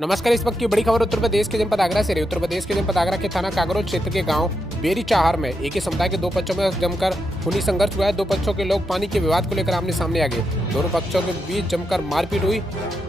नमस्कार, इस वक्त की बड़ी खबर उत्तर प्रदेश के जनपद आगरा से रही उत्तर प्रदेश के जनपद आगरा के थाना कागरोच क्षेत्र के गाँव बेरी चाहर में एक ही समुदाय के दो पक्षों में जमकर खूनी संघर्ष हुआ है। दो पक्षों के लोग पानी के विवाद को लेकर आमने सामने आ गए। दोनों पक्षों के बीच जमकर मारपीट हुई।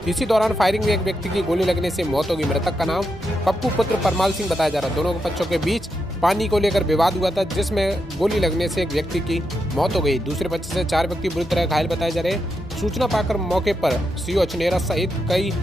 इसी दौरान फायरिंग में एक व्यक्ति की गोली लगने से मौत हो गई। मृतक का नाम पप्पू पुत्र परमाल सिंह बताया जा रहा दोनों पक्षों के बीच पानी को लेकर विवाद हुआ था, जिसमें गोली लगने से एक व्यक्ति की मौत हो गई। दूसरे पक्ष से चार व्यक्ति बुरी तरह घायल बताए जा रहे सूचना पाकर मौके पर सीओ अचनेरा सहित कई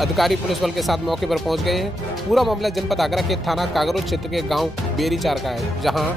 अधिकारी पुलिस बल के साथ मौके पर पहुँच गए हैं। पूरा मामला जनपद आगरा के थाना कागरो क्षेत्र के गाँव बेरीचार का है, जहाँ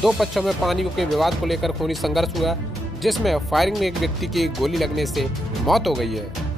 दो पक्षों में पानी के विवाद को लेकर खूनी संघर्ष हुआ, जिसमें फायरिंग में एक व्यक्ति की गोली लगने से मौत हो गई है।